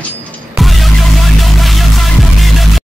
Thank you.